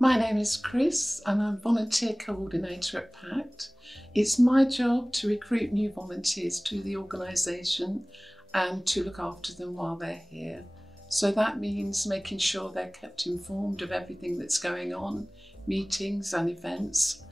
My name is Chris and I'm volunteer coordinator at PACT. It's my job to recruit new volunteers to the organisation and to look after them while they're here. So that means making sure they're kept informed of everything that's going on, meetings and events,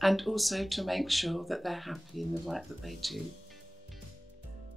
and also to make sure that they're happy in the work that they do.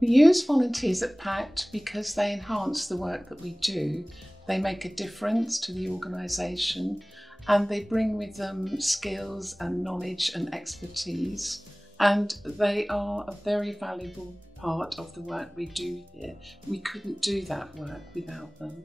We use volunteers at PACT because they enhance the work that we do. They make a difference to the organisation and they bring with them skills and knowledge and expertise. And they are a very valuable part of the work we do here. We couldn't do that work without them.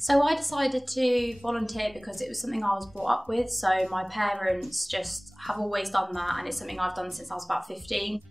So I decided to volunteer because it was something I was brought up with. So my parents just have always done that, and it's something I've done since I was about 15.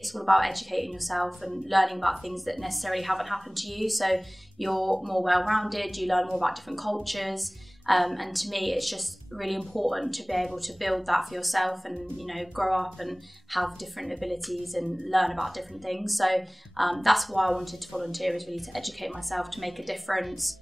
It's all about educating yourself and learning about things that necessarily haven't happened to you. So you're more well rounded, you learn more about different cultures. Um, and to me, it's just really important to be able to build that for yourself and, you know, grow up and have different abilities and learn about different things. So um, that's why I wanted to volunteer is really to educate myself, to make a difference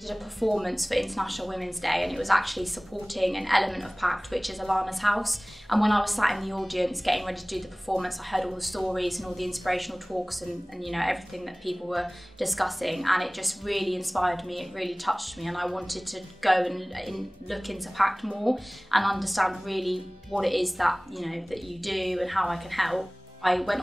did a performance for International Women's Day and it was actually supporting an element of PACT, which is Alana's house. And when I was sat in the audience getting ready to do the performance, I heard all the stories and all the inspirational talks and, and you know everything that people were discussing and it just really inspired me, it really touched me and I wanted to go and, and look into PACT more and understand really what it is that you know that you do and how I can help. I went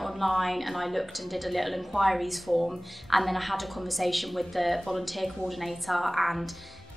online and I looked and did a little inquiries form and then I had a conversation with the volunteer coordinator and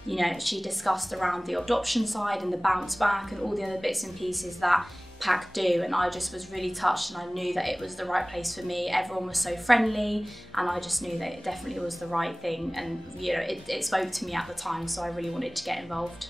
you know she discussed around the adoption side and the bounce back and all the other bits and pieces that PACT do and I just was really touched and I knew that it was the right place for me. Everyone was so friendly and I just knew that it definitely was the right thing and you know it, it spoke to me at the time so I really wanted to get involved.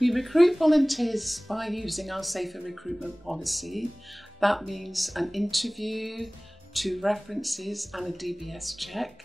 We recruit volunteers by using our safer recruitment policy. That means an interview, two references and a DBS check.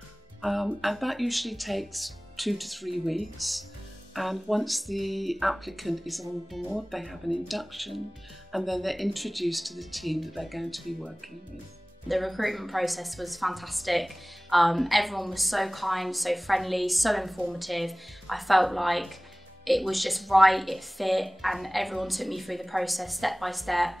Um, and that usually takes two to three weeks. And once the applicant is on board, they have an induction and then they're introduced to the team that they're going to be working with. The recruitment process was fantastic. Um, everyone was so kind, so friendly, so informative. I felt like it was just right, it fit, and everyone took me through the process step by step.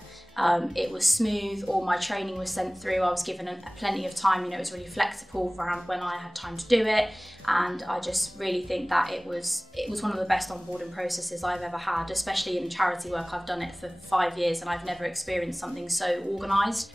Um, it was smooth, all my training was sent through, I was given a, plenty of time, you know, it was really flexible around when I had time to do it, and I just really think that it was it was one of the best onboarding processes I've ever had, especially in charity work. I've done it for five years and I've never experienced something so organised.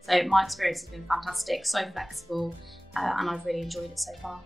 So my experience has been fantastic, so flexible, uh, and I've really enjoyed it so far.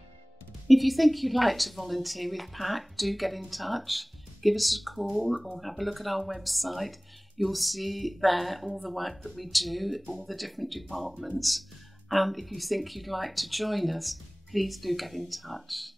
If you think you'd like to volunteer with PACT, do get in touch. Give us a call or have a look at our website. You'll see there all the work that we do, all the different departments. And if you think you'd like to join us, please do get in touch.